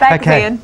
Thanks, Okay. Ian.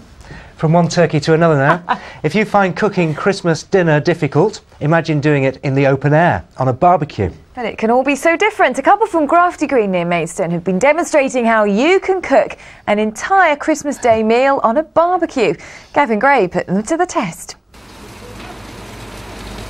From one turkey to another now. if you find cooking Christmas dinner difficult, imagine doing it in the open air on a barbecue. But it can all be so different. A couple from Grafty Green near Maidstone have been demonstrating how you can cook an entire Christmas Day meal on a barbecue. Gavin Gray put them to the test.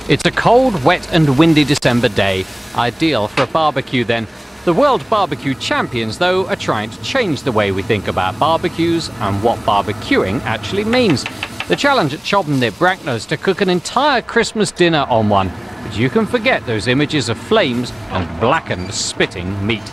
It's a cold, wet and windy December day. Ideal for a barbecue then. The World Barbecue Champions, though, are trying to change the way we think about barbecues and what barbecuing actually means. The challenge at Chobham near is to cook an entire Christmas dinner on one. But you can forget those images of flames and blackened, spitting meat.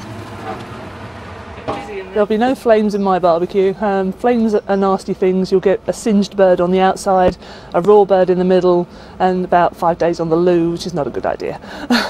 There'll be no flames in my barbecue. Um, flames are nasty things. You'll get a singed bird on the outside, a raw bird in the middle, and about five days on the loo, which is not a good idea.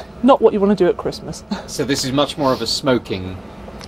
not what you want to do at Christmas. So this is much more of a smoking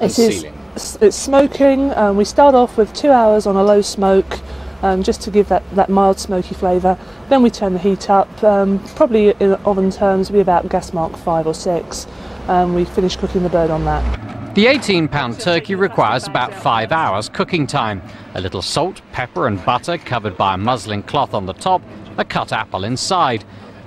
It is- s- It's smoking. Um, we start off with two hours on a low smoke, um, just to give that, that mild smoky flavour. Then we turn the heat up. Um, probably in oven terms, be about gas mark five or six. Um, we finish cooking the bird on that. The 18 pound turkey requires about five hours cooking time. A little salt, pepper and butter covered by a muslin cloth on the top, a cut apple inside.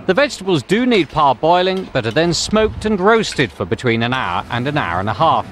The vegetables do need parboiling, but are then smoked and roasted for between an hour and an hour and a half.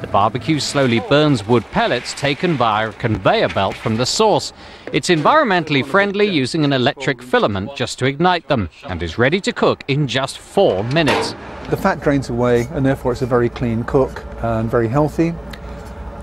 The barbecue slowly burns wood pellets taken via a conveyor belt from the source. It's environmentally friendly using an electric filament just to ignite them and is ready to cook in just four minutes. The fat drains away and therefore it's a very clean cook and very healthy.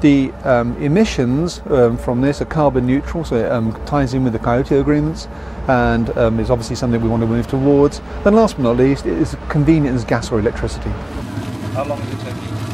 The um, emissions um, from this are carbon neutral, so it um, ties in with the Kyoto agreements and um, is obviously something we want to move towards. And last but not least, it is convenient as gas or electricity. How long it take?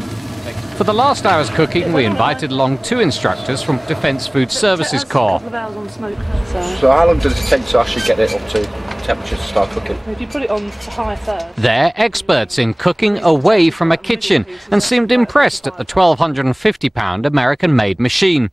For the last hour's cooking, we invited along two instructors from Defence Food Services Corps. So how long does it take to actually get it up to temperature to start cooking? If you put it on to high first, They're experts in cooking away from a kitchen and seemed impressed at the £1,250 American made machine.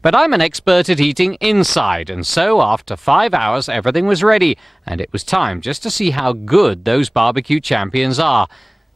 But I'm an expert at eating inside, and so after five hours, everything was ready, and it was time just to see how good those barbecue champions are.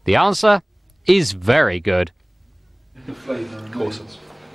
The answer is very good.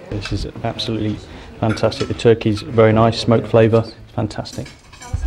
This is absolutely fantastic. The turkey's very nice, smoked flavour, fantastic.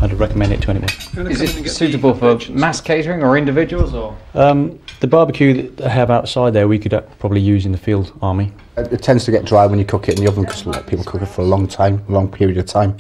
I'd recommend it to anyone. Is it suitable for mass catering or individuals or? Um, the barbecue that they have outside there, we could uh, probably use in the field army. It it tends to get dry when you cook it in the oven because let people cook it for a long time, a long period of time.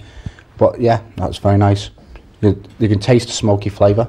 But yeah, that's very nice. You, you can taste the smoky flavour.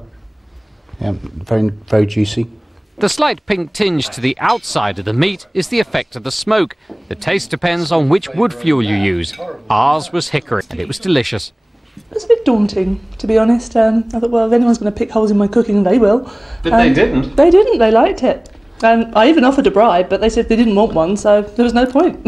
Yeah, very very juicy. The slight pink tinge to the outside of the meat is the effect of the smoke. The taste depends on which wood fuel you use. Ours was hickory, and it was delicious. it was a bit daunting, to be honest. Um, I thought, well, if anyone's going to pick holes in my cooking, they will. But they Um, didn't? They didn't. They liked it. Um, I even offered a bribe, but they said they didn't want one, so there was no point.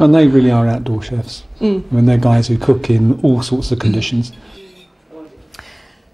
And they really are outdoor chefs. Mm. I mean, they're guys who cook in all sorts of conditions.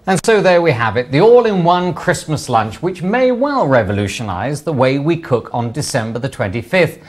And so there we have it, the all-in-one Christmas lunch, which may well revolutionise the way we cook on December the 25th.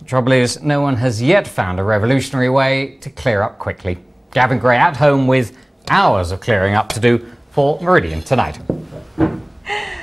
The trouble is, no one has yet found a revolutionary way to clear up quickly. Gavin Gray at home with hours of clearing up to do for Meridian tonight.